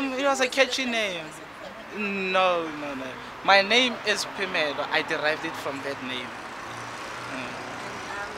Um, it was a catchy name. No, no, no. My name is Pimelo. I derived it from that name. Mm. Um,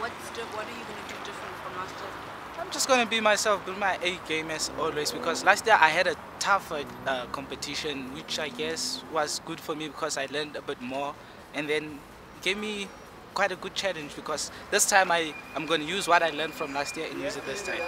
what's the, what are you going to do different from last year? I'm just gonna be myself, be my A game as always. Because last year I had a tougher uh, competition, which I guess was good for me because I learned a bit more, and then gave me quite a good challenge. Because this time I I'm gonna use what I learned from last year and use it this time.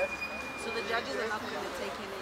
So the judges are not going to take any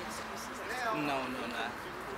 No, no, no.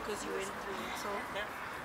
because you went through it. So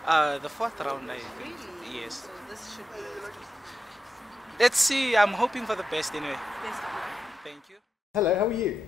Uh, the fourth round, I think. really, Yes. So this should be Let's see. I'm hoping for the best anyway. best of luck. Thank you. Hello, how are you?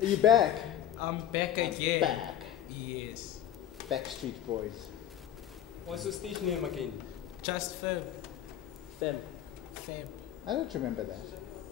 Are you back? I'm back again. Back. Yes. Backstreet Boys. What's your stage name again? Just Pherb. Fem. Feb. I don't remember that.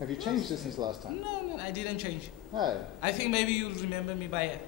Have you changed it since last time? No, no, I didn't change. Oh. I think maybe you'll remember me by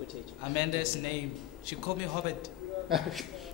Footage. Amanda's name. She called me Hobbit.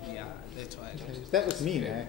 Yeah, that's why. I don't. that was me, eh?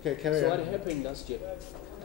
Okay, carry So on. what happened last year?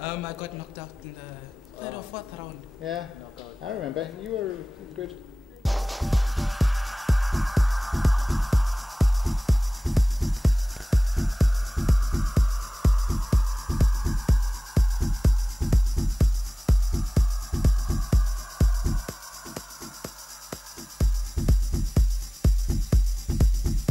Um, I got knocked out in the third or fourth round. Yeah, Knockout. I remember. You were good.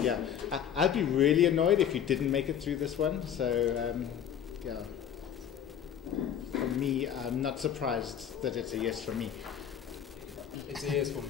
Yeah, I, I'd be really annoyed if you didn't make it through this one. So, um, yeah. For me, I'm not surprised that it's a yes for me. It's a yes for me.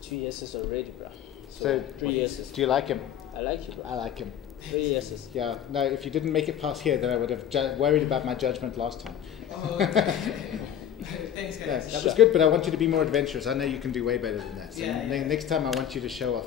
Two yeses already, bro. So, So, three yeses. Do you like him? I like you, bro. I like him. Three yeses. Yeah. No, if you didn't make it past here, then I would have ju- worried about my judgment last time. Oh, Thanks, Yeah, guys. that was good, but I want you to be more adventurous. I know you can do way better than that. So Yeah, ne- yeah. next time, I want you to show off.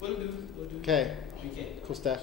Will do. Will do. Okay. Okay. Cool stuff.